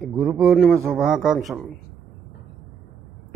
గురు పూర్ణిమ శుభాకాంక్షలు.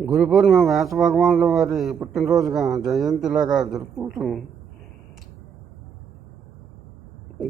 గురు పూర్ణిమ వ్యాస భగవానుల వారి పుట్టినరోజుగా జయంతిలాగా జరుపుకుంటున్నాం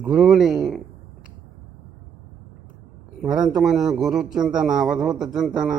గురువుని స్మరించమని గురు చింతన అవధూత చింతన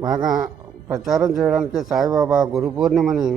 బాగా ప్రచారం చేయడానికి సాయిబాబా గురు పూర్ణిమని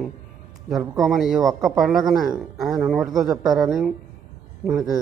జరుపుకోమని ఈ ఒక్క పండగనే ఆయన నోటితో చెప్పారని మనకి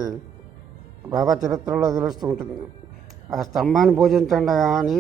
బాబా చరిత్రలో తెలుస్తూ ఉంటుంది. ఆ స్తంభాన్ని పూజించండి అని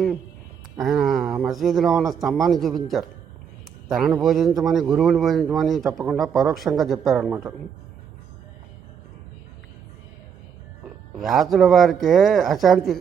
ఆయన మసీదులో ఉన్న స్తంభాన్ని చూపించారు. తనని పూజించమని గురువుని పూజించమని తప్పకుండా పరోక్షంగా చెప్పారనమాట వ్యాసుల వారికి అశాంతి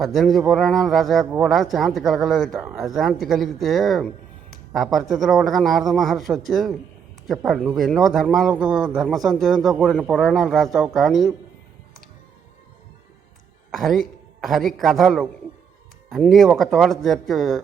పద్దెనిమిది పురాణాలు రాశాక కూడా శాంతి కలగలేదట. అశాంతి కలిగితే ఆ పరిస్థితిలో ఉండగా నారద మహర్షి వచ్చి చెప్పాడు నువ్వు ఎన్నో ధర్మాలకు ధర్మ సంచయంతో కూడిన పురాణాలు రాస్తావు కానీ హరి హరి కథలు అన్నీ ఒక తోట చేర్చి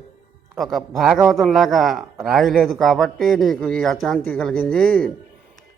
ఒక భాగవతం లాగా రాయలేదు కాబట్టి నీకు ఈ అశాంతి కలిగింది.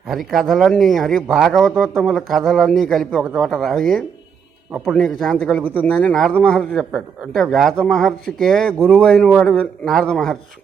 హరి కథలన్నీ హరి భాగవతోత్తముల కథలన్నీ కలిపి ఒక చోట రాయి. అప్పుడు నీకు శాంతి కలుగుతుందని నారద మహర్షి చెప్పాడు. అంటే వ్యాస మహర్షికే గురువైన వాడు నారద మహర్షి.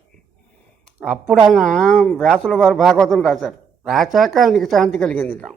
అప్పుడు ఆయన వ్యాసుల వారు భాగవతం రాశారు. రాశాక ఆయనకి శాంతి కలిగింది ఇట్లా.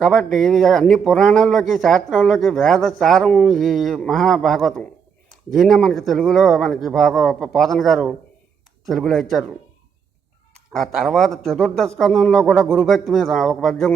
కాబట్టి ఇది అన్ని పురాణాల్లోకి శాస్త్రంలోకి వేద సారం ఈ మహాభాగవతం. దీన్నే మనకి తెలుగులో మనకి భాగవ పోతన గారు తెలుగులో ఇచ్చారు. ఆ తర్వాత చతుర్థ స్కందంలో కూడా గురుభక్తి మీద ఒక పద్యం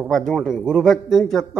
ఒక పద్యం ఉంటుంది. గురుభక్తి మత్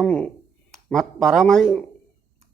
మత్పరమై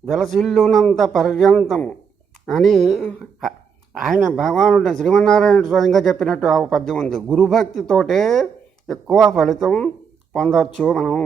విలసిల్లునంత పర్యంతం అని ఆయన భగవానుడు శ్రీమన్నారాయణ స్వయంగా చెప్పినట్టు ఆ పద్యం ఉంది. గురుభక్తితోటే ఎక్కువ ఫలితం పొందవచ్చు మనం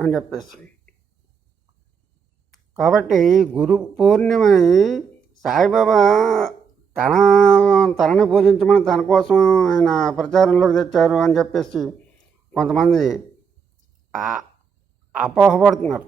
అని చెప్పేసి. కాబట్టి గురు పూర్ణిమని సాయిబాబా తన తనని పూజించమని తన కోసం ఆయన ప్రచారంలోకి తెచ్చారు అని చెప్పేసి కొంతమంది అపోహపడుతున్నారు.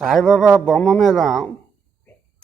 సాయిబాబా బొమ్మ మీద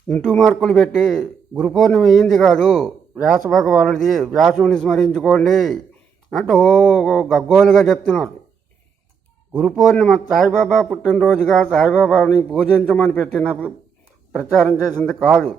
ఇంటూ మార్కులు పెట్టి గురు పూర్ణిమ అయింది కాదు వ్యాస భగవానుడిది వ్యాసుని స్మరించుకోండి అంటూ గగ్గోలుగా చెప్తున్నారు. గురు పూర్ణిమ సాయిబాబా పుట్టినరోజుగా సాయిబాబాని పూజించమని పెట్టిన ప్రచారం చేసింది కాదు.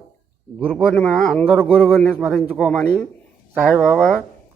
గురు పూర్ణిమ అందరు గురువుల్ని స్మరించుకోమని సాయిబాబా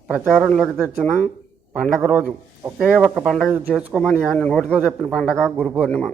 ప్రచారంలోకి తెచ్చిన పండగ రోజు. ఒకే ఒక్క పండగ చేసుకోమని ఆయన నోటితో చెప్పిన పండగ గురు పూర్ణిమ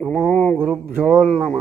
నమో గురుభ్యో నమ.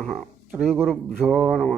శ్రీ గురుభ్యో నమ.